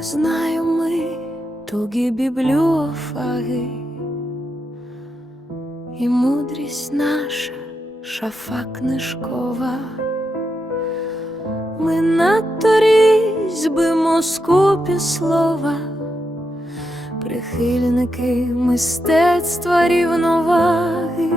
Знаю ми тугі бібліофаги, і мудрість наша шафа книжкова. Ми надто різьбимо скупі слова, прихильники мистецтва рівноваги.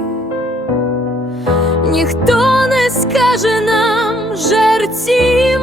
Ніхто не скаже нам жерці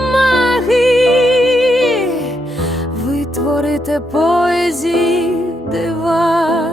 витворите поезії дива,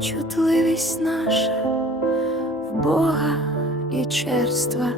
чутливість наша в Бога і черства,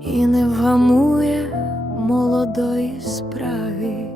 і не вгамує молодої спраги.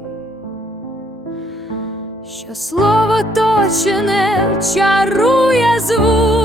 Що слово точене чарує звук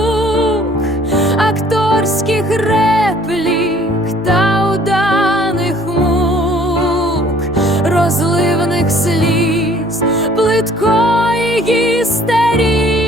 розливних сліз, плиткої гістерії,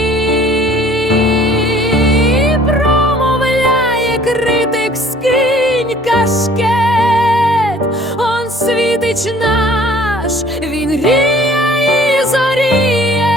промовляє критик скинь кашкет, он світич наш, він гріє і зоріє.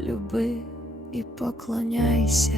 Люби і поклоняйся